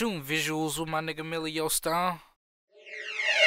Shooting visuals with my nigga Millie Stone.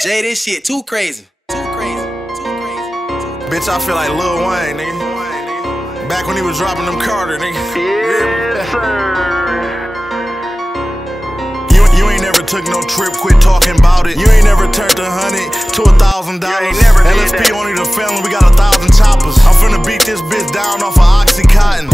Jay, this shit too crazy. Too crazy. Too crazy. Too Bitch, I feel like Lil Wayne, nigga. Back when he was dropping them Carter, nigga. Yes, sir. You, you ain't never took no trip, quit talking about it. You ain't never turned a hundred to a thousand dollars. never LSP only the family, we got a thousand choppers. I'm finna beat this bitch down off of Oxycontin.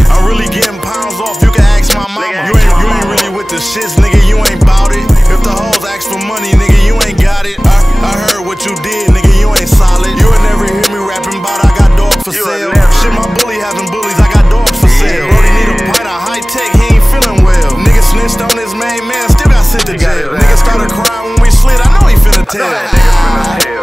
Tell. That nigga.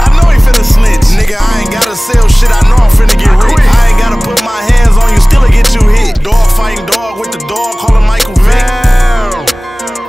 I know he finna snitch. Nigga, I ain't gotta sell shit, I know I'm finna get I rich. I ain't gotta put my hands on you, still to get you hit. Dog fighting dog with the dog, call him Michael Vick.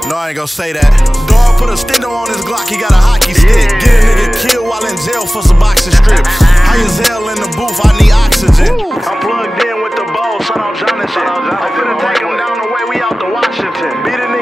No, I ain't gonna say that. Dog put a stendo on his Glock, he got a hockey stick. Yeah. Get a nigga killed while in jail for some boxing strips. High as hell in the booth, I need oxygen. I'm plugged in with the ball, son out Jonathan. I'm finna take him down the way we out to Washington. Beat a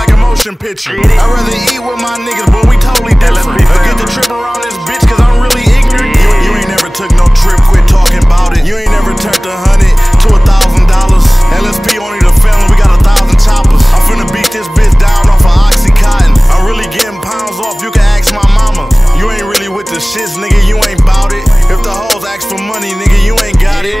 motion picture. I'd rather eat with my niggas, but we totally different. LSP I get the trip around this bitch, cause I'm really ignorant. You, you ain't never took no trip, quit talking about it. You ain't never turned a hundred to a thousand dollars. LSP only the family, we got a thousand choppers. I'm finna beat this bitch down off of Oxycontin. I'm really getting pounds off, you can ask my mama. You ain't really with the shits, nigga, you ain't bout it. If the hoes ask for money, nigga, you ain't got it.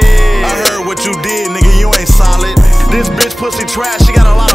I heard what you did, nigga, you ain't solid. This bitch pussy trash, she got a lot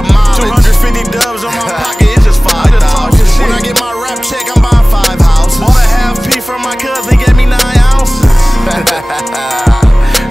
gave me nine ounces.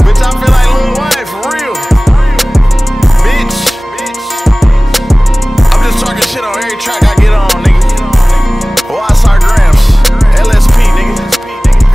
bitch, I feel like Lil Wayne, for real. Bitch. I'm just talking shit on every track I get on, nigga. Oh, YSR Gramz, LSP, nigga.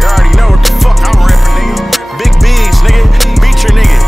You already know what the fuck I'm rapping, nigga. Big B's, nigga. Beat your nigga.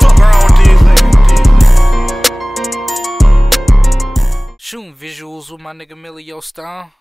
Fuck around with these. Shooting visuals with my nigga Millie Stone.